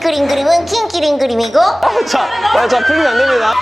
그린 그림은 킹 그린 그림이고. 자, 자, 자 풀리면 안 됩니다.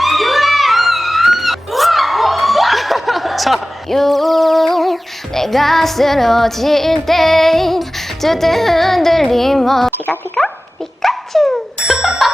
자, 유 내가 쓰러질 땐 주뜻 흔들림 어 피카 피카? 피카츄.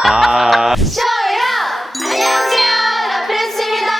아, 저요 안녕하세요. 라프레스입니다.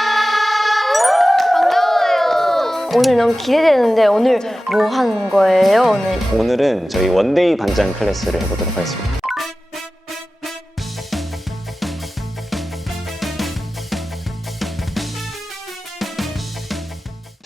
반가워요. 오늘 너무 기대되는데 오늘 뭐 하는 거예요 오늘? 오늘은 저희 원데이 반장 클래스를 해보도록 하겠습니다.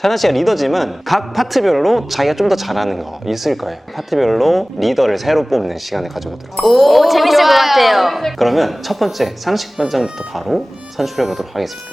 샤나 씨가 리더지만 각 파트별로 자기가 좀 더 잘하는 거 있을 거예요. 파트별로 리더를 새로 뽑는 시간을 가져보도록. 오, 재밌을 것 같아요. 그러면 첫 번째 상식 반장부터 바로 선출해 보도록 하겠습니다.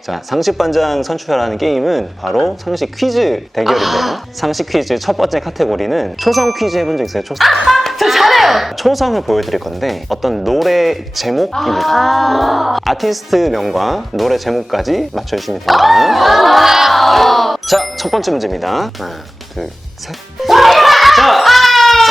자, 상식 반장 선출하라는 게임은 바로 상식 퀴즈 대결인데요. 상식 퀴즈 첫 번째 카테고리는 초성 퀴즈 해본 적 있어요? 초성. 저 잘해요. 초성을 보여드릴 건데 어떤 노래 제목입니다. 아~ 티스트 명과 노래 제목까지 맞춰주시면 됩니다. 자, 첫 번째 문제입니다. 하나, 둘, 셋. 자,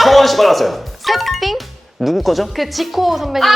서원 씨 빨랐어요. 새삥? 누구 거죠? 그 지코 선배님의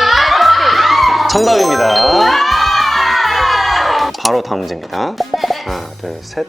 정답입니다. 바로 다음 문제입니다. 하나, 둘, 셋.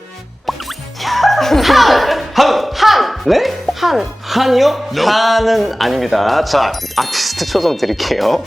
한! 한! 네? 한! 한이요? 한은 아닙니다. 자, 아티스트 초성 드릴게요.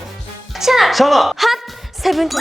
샤나, 전화! 핫, 세븐틴.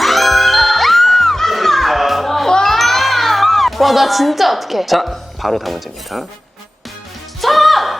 와, 나 진짜 어떡해. 자, 바로 다음 문제입니다. 선!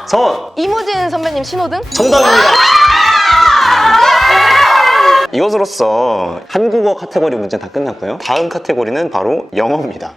선! 이모진 선배님 신호등? 정답입니다. 이것으로써 한국어 카테고리 문제 다 끝났고요. 다음 카테고리는 바로 영어입니다.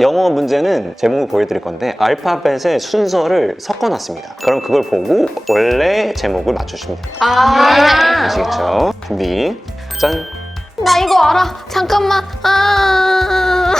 영어 문제는 제목을 보여드릴 건데 알파벳의 순서를 섞어놨습니다. 그럼 그걸 보고 원래 제목을 맞추시면 됩니다. 아. 아시겠죠? 준비, 짠! 나 이거 알아. 잠깐만. 아.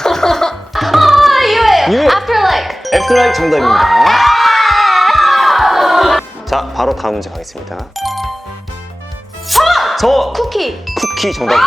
아, 이거예요. 이거예요. After like. 애플라이 정답입니다. 자, 바로 다음 문제 가겠습니다. 서! 쿠키. 쿠키 정답입니다.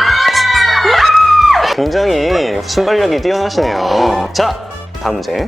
굉장히 순발력이 뛰어나시네요. 자, 다음 문제.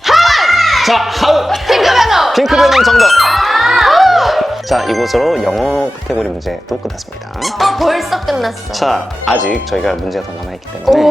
자, 자, 하우! 핑크베너. 핑크베놈 정답! 자, 이곳으로 영어 카테고리 문제도 끝났습니다. 어, 벌써 끝났어. 자, 아직 저희가 문제가 더 남아있기 때문에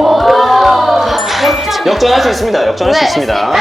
역전할 수 있습니다. 역전할 수 네. 있습니다.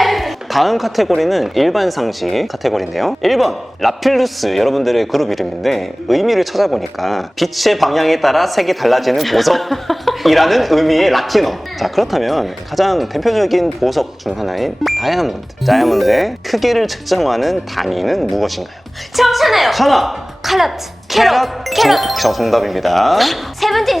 다음 카테고리는 일반 상식 카테고리인데요. 1번 라필루스 여러분들의 그룹 이름인데 의미를 찾아보니까 빛의 방향에 따라 색이 달라지는 보석이라는 의미의 라틴어. 자 그렇다면 가장 대표적인 보석 중 하나인 다이아몬드. 다이아몬드의 크기를 측정하는 단위는 무엇인가요? 정찬해요. 하나, 카럿. 캐럿. 캐럿. 정, 저 정답입니다. 세븐틴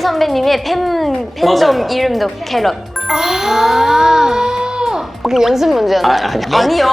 선배님의 팬, 맞아요. 팬덤 이름도 캐럿. 그게 연습 아, 문제였나요? 아니요. 아니요.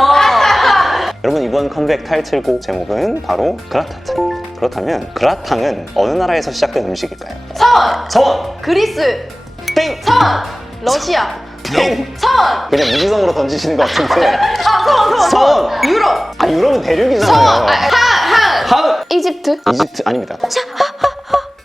여러분 이번 컴백 타이틀곡 제목은 바로 그라타탕입니다. 그렇다면 그라탕은 어느 나라에서 시작된 음식일까요? 선! 선! 그리스. 땡! 선! 러시아. 땡! 선! 그냥 무지성으로 던지시는 것 같은데 아, 선! 선! 선! 유럽. 아 유럽은 대륙이잖아요 선! 아, 한! 한! 한! 이집트. 이집트 아닙니다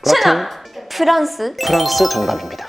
그라탕. 프랑스. 프랑스 정답입니다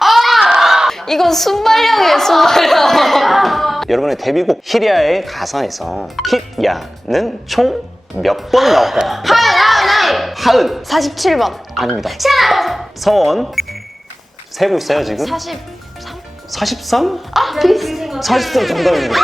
이건 순발력이에요, 순발력. 여러분의 데뷔곡 히리아의 가사에서 hit야는 총 몇 번 나올까요? 한! 하은 47번. 아닙니다 서원 세고 있어요 지금? 43? 43? 아, 비슷. 43 정답입니다.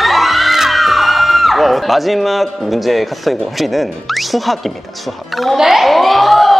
와, 마지막 문제 카테고리는 수학입니다. 수학. 네? 진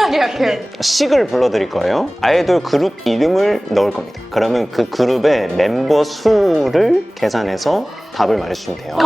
짜 수학이 약해요. 식을 불러드릴 거예요. 아이돌 그룹 이름을 넣을 겁니다. 그러면 그 그룹의 멤버 수를 계산해서 답을 말해주시면 돼요.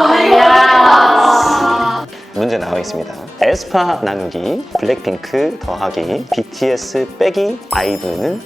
문제 나와 있습니다. 에스파 나누기, 블랙핑크 더하기, BTS 빼기, 아이브는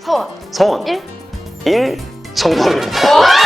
서원. 서원. 일? 1 정답입니다.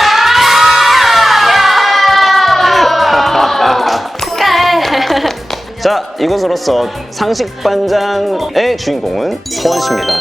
자, 이것으로써 상식 반장의 주인공은 서원 씨입니다.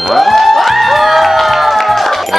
오케이.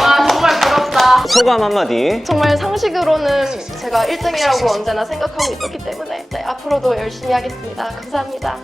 와, 정말 부럽다. 소감 한마디. 정말 상식으로는 제가 1등이라고 언제나 생각하고 있었기 때문에 네, 앞으로도 열심히 하겠습니다. 감사합니다.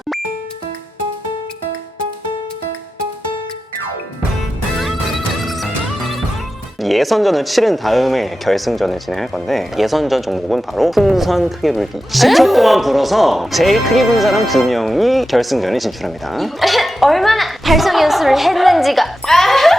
예선전을 치른 다음에 결승전을 진행할 건데 예선전 종목은 바로 풍선 크게 불기. 10초 동안 불어서 제일 크게 분 사람 두 명이 결승전에 진출합니다. 얼마나 발성 연습을 했는지가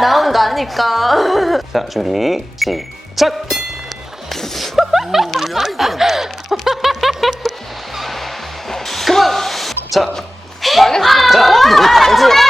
나오는 거 아닐까. 자 준비 시작! 그만! 자. 자, 엑스. 자,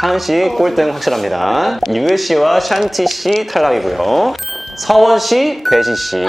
하은 씨 꼴등 확실합니다. 유혜 씨와 샨티 씨 탈락이고요. 서원 씨, 배시 씨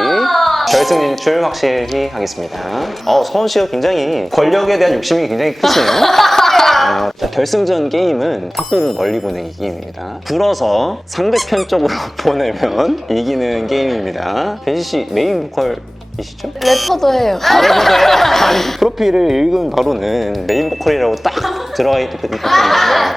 결승 진출 확실히 하겠습니다. 어, 서원 씨가 굉장히 권력에 대한 욕심이 굉장히 크시네요. 어, 자, 결승전 게임은 탁구공 멀리 보내기 게임입니다. 불어서 상대편 쪽으로 보내면 이기는 게임입니다. 배시 씨 메인 보컬 이시죠? 래퍼도 해요. 아니, 프로필을 읽은 바로는 메인 보컬이라고 딱 들어가 있기 때문에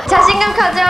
자신감 가져.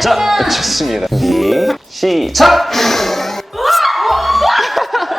자 좋습니다. 준비 시작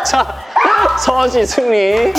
자 서원 씨 승리.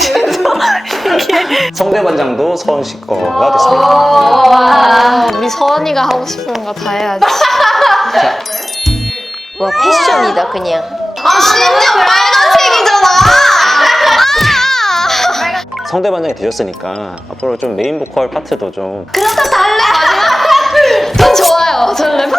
성대반장도 서원 씨 거가 됐습니다. 아, 우리 서원이가 하고 싶은 거 다 해야지. 와 패션이다 그냥. 아, 심지어 빨간 성대반장이 되셨으니까 앞으로 좀 메인 보컬 파트도 좀 그렇다 달래! 전 좋아요. 전 랩.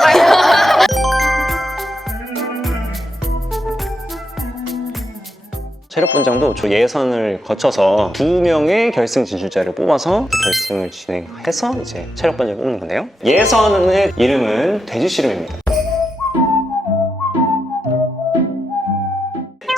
체력 분장도 저 예선을 거쳐서 두 명의 결승 진출자를 뽑아서 결승을 진행해서 이제 체력 분장을 뽑는 건데요. 예선의 이름은 돼지 씨름입니다.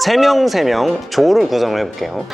세명세명 조를 구성을 해볼게요.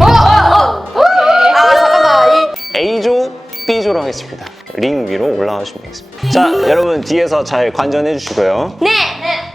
아 잠깐만 이 A조, B조로 하겠습니다. 링 위로 올라가시면 되겠습니다. 자, 여러분 뒤에서 잘 관전해 주시고요. 네.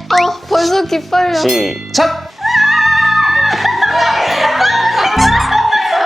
어, 벌써 기빨려. 시작!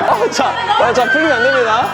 어, 자, 어, 자, 풀리면 안 됩니다.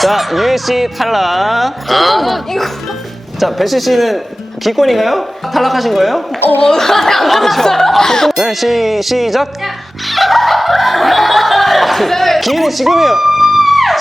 자, 유혜 씨 탈락. 자, 배시 씨는 기권인가요? 탈락하신 거예요? 어, 아, 네, 시, 시작. 기회는 지금이에요.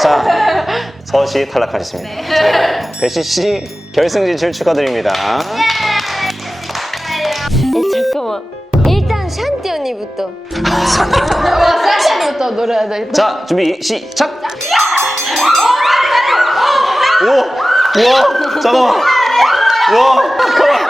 자, 서씨 탈락하셨습니다. 자, 배시 씨 결승 진출 축하드립니다. 네, 잠깐만. 일단 샨티 언니부터. 쌀쌀부터 노래해야 돼. 자, 준비 시작. 오, 우와, 잠깐만. 우와, 잠깐만.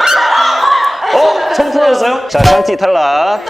어, 손 풀어졌어요? 자, 샨티 탈락.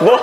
뭐야?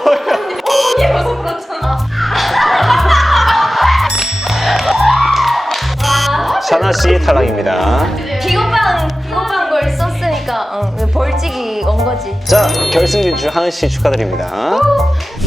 샤나 씨 탈락입니다. 비겁한 비겁한 걸 썼으니까 어, 벌칙이 온 거지. 자, 결승 진출 하은 씨 축하드립니다.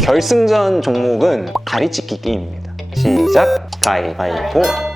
결승전 종목은 다리찢기 게임입니다. 시작. 가위바위보.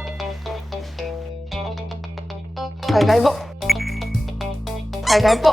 가위가위보. 가위가위보.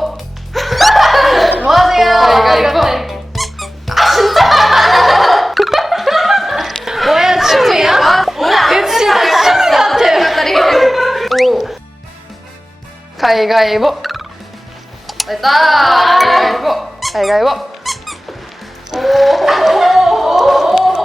뭐 하세요? 가위가위보 뭐야, 춤이야? 그치 같아 오 가위가위보. 됐다. 가위가위보.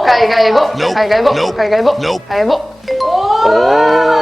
가위가위보. 가위가위보 가위보. 오. 가위가위보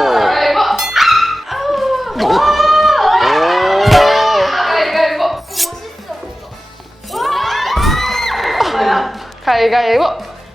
가위가위보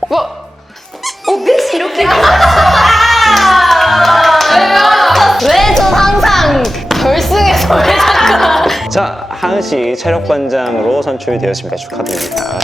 뭐왜전 항상 결승에서 왜 자꾸. 자, 하은 씨 체력 반장으로 선출되었습니다. 축하드립니다.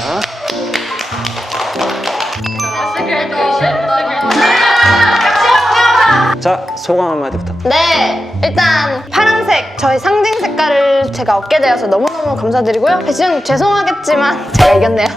자, 소감 한마디 부탁. 네, 일단 파란색 저희 상징 색깔을 제가 얻게 되어서 너무너무 감사드리고요. 배시은 죄송하겠지만 제가 이겼네요.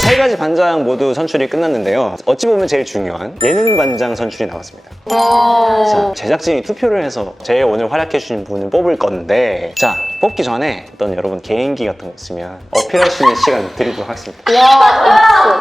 세 가지 반장 모두 선출이 끝났는데요. 어찌 보면 제일 중요한 예능 반장 선출이 나왔습니다. 자, 제작진이 투표를 해서 제일 오늘 활약해 주신 분을 뽑을 건데 자, 뽑기 전에 어떤 여러분 개인기 같은 거 있으면 어필할 수 있는 시간 드리도록 하겠습니다.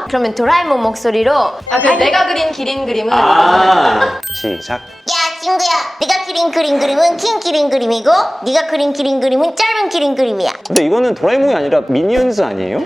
그러면 도라에몽 목소리로 아, 그 내가 그린 기린 그림은 아, 시작. 야, 친구야. 네가 그린 그림 그림은 긴 그림 그림이고 네가 그린 그림 그림은 짧은 그림 그림이야. 근데 이거는 도라에몽이 아니라 미니언즈 아니에요?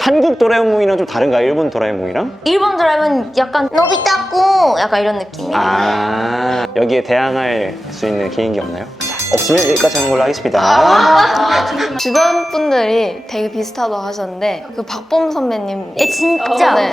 한국 도라에몽이랑 좀 다른가요? 일본 도라에몽이랑? 일본 드라이브는 약간 노비타고 약간 이런 느낌이에요. 아 여기에 대항할 수 있는 개인기 없나요? 자, 없으면 여기까지 하는 걸로 하겠습니다. 주변 분들이 되게 비슷하다고 하셨는데 그 박범 선배님 예, 진짜. 네.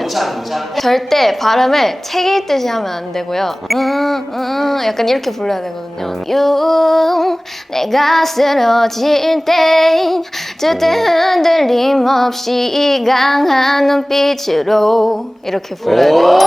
절대 발음을 책 읽듯이 하면 안 되고요. 음, 음, 약간 이렇게 불러야 되거든요. 음. 유, 내가 쓰러질 때, 절대 흔들림 없이 강한 눈빛으로 이렇게 불러야 돼요. 오,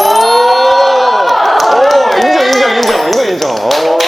인정, 인정, 인정. 이거 인정. 오.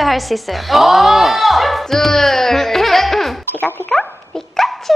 피카츄 할 수 있어요. 아, 둘, 셋. 피카 피카 피카츄.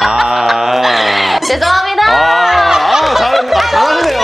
아. 죄송합니다. 아, 아, 잘, 아, 잘하시네요.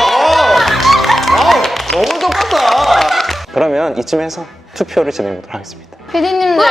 아, 너무 똑같다. 그러면 이쯤에서 투표를 진행해 보도록 하겠습니다. 피디님들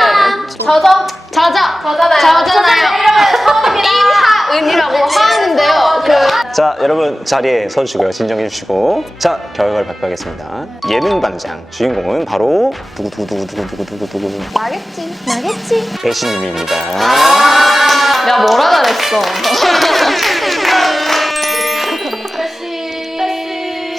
저저 자자 저잖아요. 저잖아요. 처음입니다. 임하은이라고 하는데요. 그 자, 여러분 자리에 서주시고요. 진정해 주시고. 자, 결과를 발표하겠습니다. 예능 반장 주인공은 바로 두구두구두구두구두구두구 나겠지. 나겠지. 배신님입니다. 내가 뭐라 그랬어.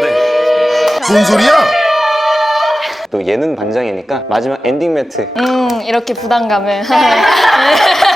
네. 무슨 소리야? 또 예능 반장이니까 마지막 엔딩 멘트. 음 이렇게 부담감을.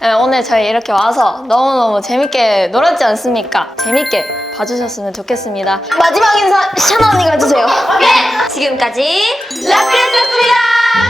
네, 오늘 저희 이렇게 와서 너무너무 재밌게 놀았지 않습니까? 재밌게 봐주셨으면 좋겠습니다. 마지막 인사 샤나 언니가 해주세요. 지금까지 라플레스였습니다.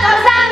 감사합니다.